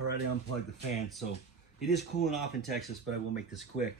I unplugged the fan, so it is cooling off in Texas, but I will make this quick.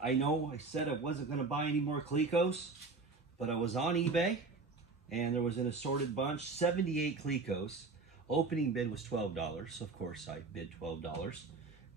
I know I said I wasn't going to buy any more Clecos, but I was on eBay, and there was an assorted bunch, 78 Clecos. Opening bid was $12, so of course I bid $12,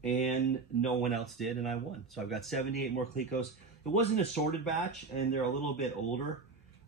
and no one else did, and I won. So I've got 78 more Clecos. It was an assorted batch, and they're a little bit older,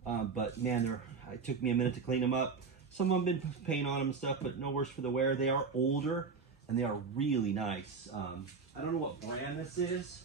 um, but man, they're, it took me a minute to clean them up. Some of them been paint on them and stuff, but no worse for the wear. They are older, and they are really nice. Um, I don't know what brand this is,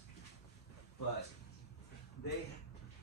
but they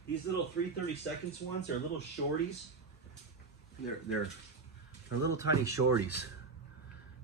these little 330 seconds ones are little shorties. They're they're they're little tiny shorties,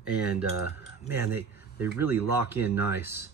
and uh, man, they they really lock in nice.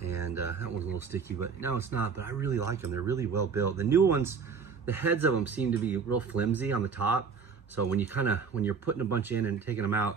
And uh, that one's a little sticky, but no, it's not. But I really like them. They're really well built. The new ones, the heads of them seem to be real flimsy on the top. So when you kind of when you're putting a bunch in and taking them out,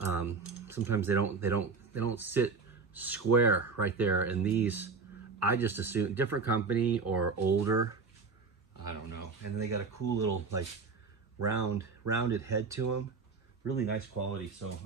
um, sometimes they don't they don't they don't sit square right there. And these, I just assume different company or older. I don't know. And they got a cool little like round rounded head to them. Really nice quality. So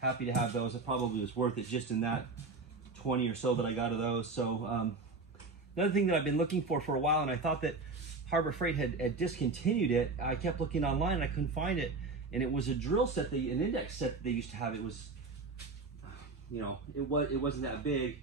happy to have those. It probably was worth it just in that 20 or so that I got of those. So um, another thing that I've been looking for for a while, and I thought that Harbor Freight had, had discontinued it. I kept looking online and I couldn't find it. And it was a drill set, they, an index set they used to have. It was, you know, it was it wasn't that big.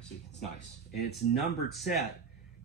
see, it's nice and it's numbered set.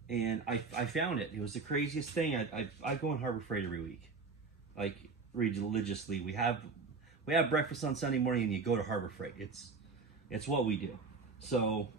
And I, I found it. It was the craziest thing. I, I, I go on Harbor Freight every week, like religiously. We have we have breakfast on Sunday morning, and you go to Harbor Freight. It's it's what we do. So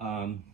um,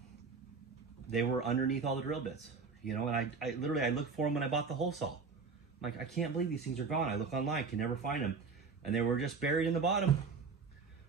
they were underneath all the drill bits you know, and I, I literally, I looked for them when I bought the hole saw. Like, I can't believe these things are gone. I look online, can never find them. And they were just buried in the bottom,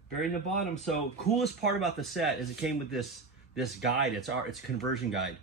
buried in the bottom. So coolest part about the set is it came with this, this guide. It's our, it's conversion guide.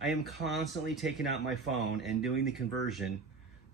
I am constantly taking out my phone and doing the conversion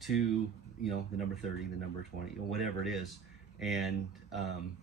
to, you know, the number 30, the number 20, whatever it is. And, um,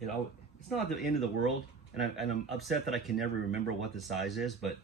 it, it's not the end of the world. And I'm, and I'm upset that I can never remember what the size is, but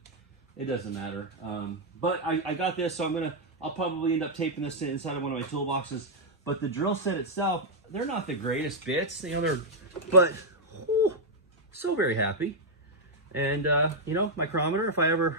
it doesn't matter. Um, but I, I got this, so I'm gonna, I'll probably end up taping this inside of one of my toolboxes. But the drill set itself, they're not the greatest bits, you know, they're, but whew, so very happy. And, uh, you know, micrometer, if I ever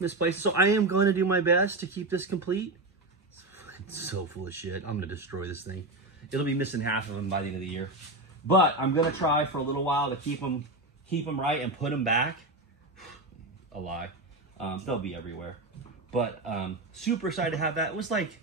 misplace it. So I am going to do my best to keep this complete. It's so full of shit. I'm going to destroy this thing. It'll be missing half of them by the end of the year. But I'm going to try for a little while to keep them, keep them right and put them back. A lie. Um, they'll be everywhere. But um, super excited to have that. It was like,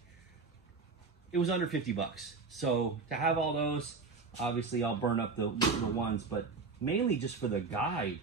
it was under 50 bucks. So to have all those, obviously I'll burn up the, the ones, but mainly just for the guide.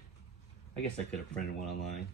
I guess I could have printed one online,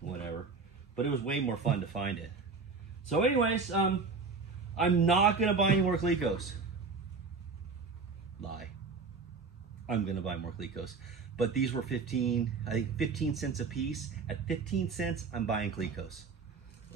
whatever. But it was way more fun to find it. So anyways, um, I'm not gonna buy any more Clecos. Lie. I'm gonna buy more Clecos but these were 15, I think 15 cents a piece. At 15 cents, I'm buying Clecos.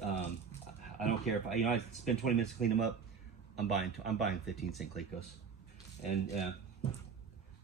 Um, I don't care if I, you know, I spend 20 minutes to clean them up. I'm buying, I'm buying 15 cent Clecos. And yeah.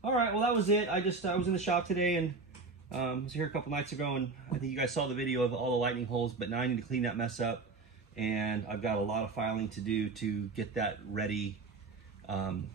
All right, well that was it. I just, I was in the shop today and um, was here a couple nights ago and I think you guys saw the video of all the lightning holes, but now I need to clean that mess up. And I've got a lot of filing to do to get that ready um,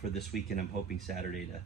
for this weekend. I'm hoping Saturday to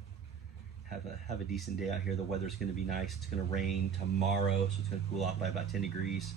have a have a decent day out here. The weather's going to be nice. It's going to rain tomorrow, so it's going to cool off by about 10 degrees.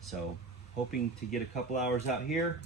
So hoping to get a couple hours out here.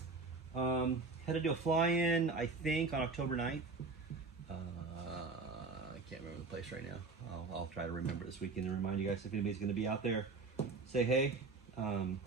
Um, had to do a fly-in, I think, on October 9th. Uh, I can't remember the place right now. I'll, I'll, try to remember this weekend and remind you guys if anybody's going to be out there. Say hey. Um,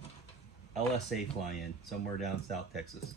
LSA fly-in somewhere down South Texas.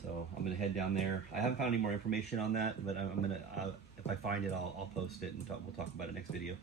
So I'm gonna head down there. I haven't found any more information on that, but I'm, I'm gonna uh, if I find it, I'll, I'll post it and talk, we'll talk about it next video.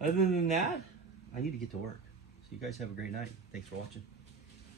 Other than that, I need to get to work. So you guys have a great night. Thanks for watching.